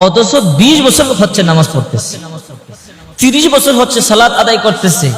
অথচ বিশ বছর হচ্ছে নামাজ পড়তেছে। তিরিশ বছর হচ্ছে সালাত আদায় করতেছে।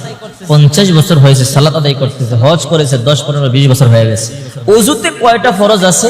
পঞ্চাশ বছর হয়েছে সালাত আদায় করতেছে। হজ করেছে দশ, পনেরো, বিশ বছর হয়ে গেছে। অজুতে কয়টা ফরজ আছে?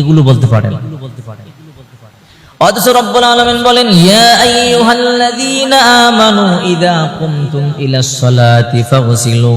এগুলো বলতে পারে না। অথচ রব্বুল আলামিন বলেন ইয়া আইয়ুহাল্লাযীনা আমানু ইযা কুমতুম ইলাস সালাতি ফাগসিলু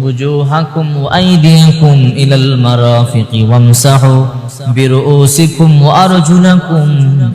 وجوهكم وأيديكم إلى المرافق وامسحوا برؤوسكم وأرجلكم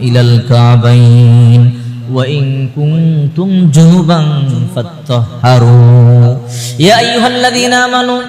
إلى الكعبين وإن كنتم جنبا فاتطهروا يا أيها الذين آمنوا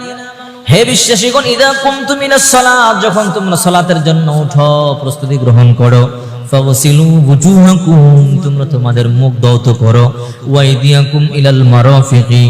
হে বিশ্বাসীগণ ইদা কুমতুম ইলা সালাত যখন তোমরা সালাতের জন্য উঠো প্রস্তুতি গ্রহণ করো ফাগসিলু বুজুহাকুম তোমরা তোমাদের মুখ দৌত করো। ওয়াইদিয়াকুম ইলাল মারাফিকি,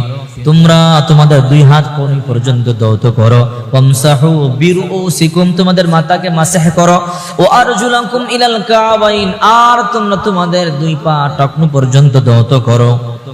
তোমরা তোমাদের দুই হাত কোনি পর্যন্ত দৌত করো। ওয়ামসাহু বিরুসিকুম তোমাদের মাথাকে মাসাহ করো। ও আরজুলাকুম ইলাল কাবাইন, আর তোমরা তোমাদের দুই পা টকনু পর্যন্ত দৌত করো।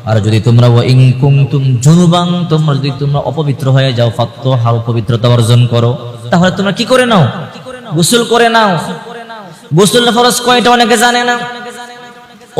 আর যদি তোমরা ও ইনকুমতুম জুনুবাং তোমরা যদি তোমরা অপবিত্র হয়ে যাও, ফাত্ত হাও পবিত্রতা অর্জন করো, তাহলে তোমরা কি করে নাও? গোসল করে নাও। গোসল ফরজ কয়টা অনেকে জানে না?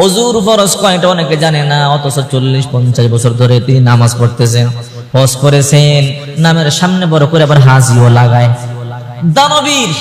অজুর ফরজ কয়টা অনেকে জানে না? অথচ চল্লিশ, পঞ্চাশ বছর ধরে তিনি নামাজ পড়তেছেন। হজ করেছেন, নামের সামনে বড় করে আবার হাজিও লাগায়। দানবীর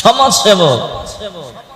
সমাজ সেবক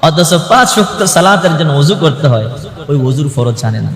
অথচ পাঁচ শক্ত সালাতের জন্য অজু করতে হয়। ওই অজুর ফরজ জানে না।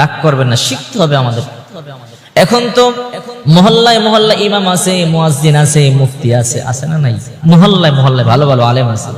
রাগ করবেন না, শিখতে হবে আমাদের। এখন তো মহল্লায় মহল্লায় ইমাম আছে, মুয়াজ্জিন আছে, মুফতি আছে। আছে না নাই? মহল্লায় মহল্লায় ভালো ভালো আলেম আছে।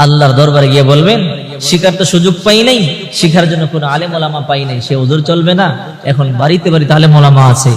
আল্লাহর দরবারে গিয়ে বলবেন শিখার তো সুযোগ পাই নাই, শিখার জন্য কোনো আলেম ওলামা পাই নাই, সে ওজোর চলবে না, এখন বাড়িতে বাড়িতে আলেম ওলামা আছে।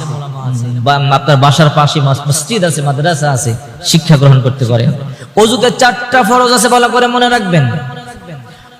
আপনার বাসার পাশে মাস- মসজিদ আছে, মাদ্রাসা আছে, শিক্ষা গ্রহণ করতে পারেন অজুতে চারটা ফরজ আছে, ভালো করে মনে রাখবেন।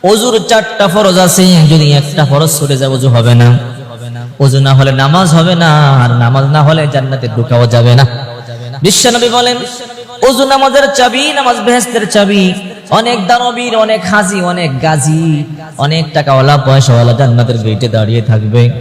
অজুর চারটা ফরজ আছে, যদি একটা ফরজ ছুটে যায় অজু হবে না। অজু না হলে নামাজ হবে না, আর নামাজ না হলে জান্নাতে ঢুকাও যাবে না। বিশ্বনবী বলেন অজু নামাজের চাবি, নামাজ বেহেস্তের চাবি। অনেক দানবীর, অনেক হাজি, অনেক গাজী, অনেক টাকাওয়ালা, পয়সাওয়ালা জান্নাতের গেটে দাঁড়িয়ে থাকবে।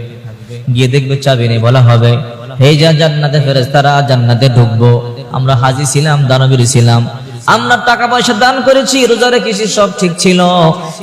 গিয়ে দেখবে চাবি নেই বলা হবে, হে যা জান্নাতে ফেরেস্তারা জান্নাতে ঢুকবো। আমরা হাজি ছিলাম, দানবীর ছিলাম। আমরা টাকা পয়সা দান করেছি, রোজা রেখেছি, সব ঠিক ছিল।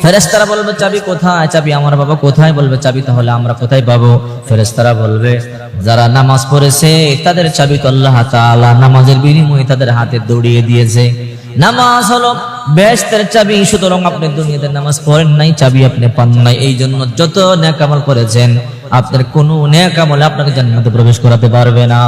ফেরেস্তারা বলবে, চাবি কোথায়? চাবি আমার বাবা কোথায়? বলবে, চাবি তাহলে আমরা কোথায় পাবো? ফেরেস্তারা বলবে, যারা নামাজ পড়েছে, তাদের চাবি তো আল্লাহ তাআলা নামাজের বিনিময়ে তাদের হাতে দৌড়িয়ে দিয়েছে। নামাজ হলো বেহেশতের চাবি, সুতরাং আপনি দুনিয়াতে নামাজ পড়েন নাই, চাবি আপনি পান নাই। এই জন্য যত নেক আমল করেছেন, আপনার কোনো নেক আমলে আপনাকে জান্নাতে প্রবেশ করাতে পারবে না।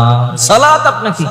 সালাত আপনাকে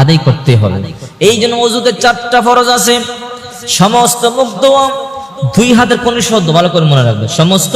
আদায় করতে হবে। এই জন্য অজুতে চারটা ফরজ আছে। সমস্ত মুখ দোয়া, দুই হাতের কোন শব্দ ভালো করে মনে রাখবে। সমস্ত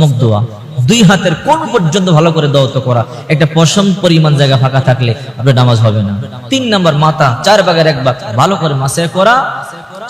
মুখ দোয়া, দুই হাতের কোন পর্যন্ত ভালো করে দৌত করা। একটা পশম পরিমাণ জায়গা ফাঁকা থাকলে আপনার নামাজ হবে না। তিন নাম্বার মাথা, চার ভাগের এক ভাগ, ভালো করে মাসে করা।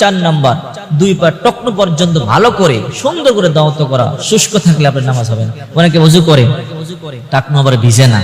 চার নাম্বার, দুই পা টকনু পর্যন্ত ভালো করে, সুন্দর করে দাওয়াত করা, শুষ্ক থাকলে আপনার নামাজ হবে না। অনেকে উজু করে, টাকনু আবার ভিজে না।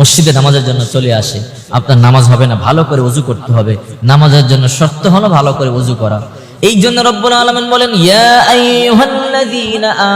মসজিদে নামাজের জন্য চলে আসে। আপনার নামাজ হবে না, ভালো করে উজু করতে হবে। নামাজের জন্য শর্ত হলো ভালো করে উজু করা। এই জন্য রব্বুল আলামিন বলেন, ইয়া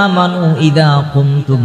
আমানু ইযা কুমতুম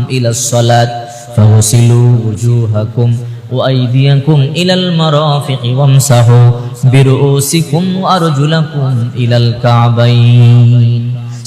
وأيديكم إلى المرافق وامسحوا برؤوسكم وأرجلكم إلى الكعبين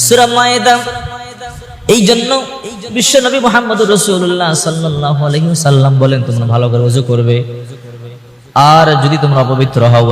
সূরা মায়েদা এই জন্য বিশ্ব নবী মোহাম্মদ রসুল্লাহ সাল্লাহ সাল্লাম বলেন তোমরা ভালো করে ওযু করবে আর যদি তোমরা অপবিত্র হও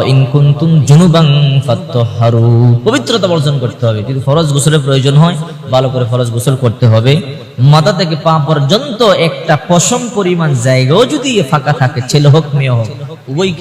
পবিত্রতা বর্জন করতে হবে। যদি ফরজ গোসলের প্রয়োজন হয়, ভালো করে ফরজ গোসল করতে হবে। মাথা থেকে পা পর্যন্ত একটা পশম পরিমাণ জায়গাও যদি ফাঁকা থাকে, ছেলে হোক, মেয়ে হোক উভয়